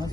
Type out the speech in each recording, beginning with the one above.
Bir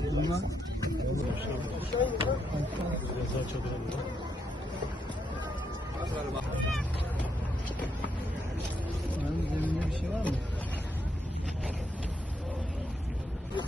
şey var mı?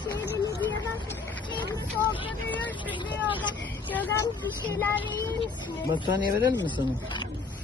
Şeyde Libya'dan şeyimiz ortada yürüyorlar. Yoldan bir şeyler verir misiniz? Battaniye verelim mi sana?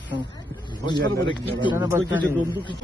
Tamam. Başkanım elektrik yok. Sana Bu gece donduk. Şey,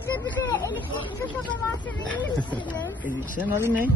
size bir de elektrikli soba varsa verir misiniz? Senin adın ne?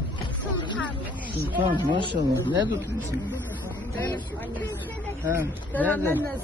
Sultan. Sultan maşallah. Nerede oturuyorsun? Ha, nerede?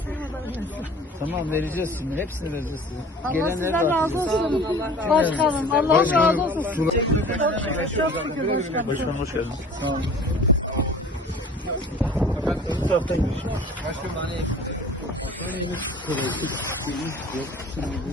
Tamam vereceğiz şimdi. Hepsini vereceğiz size. Allah Gelenleri sizden de razı olsun. Başkanım Allah razı olsun. Başkanım hoş geldiniz. Sağ olun. Bu taraftan giriş.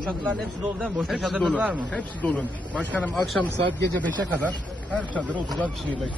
Uçakların hepsi dolu değil mi? Boşta Hepsi çadırınız dolu. var mı? Hepsi dolu. Başkanım akşam saat gece 5'e kadar her çadıra 30'ar kişiyi bekliyoruz.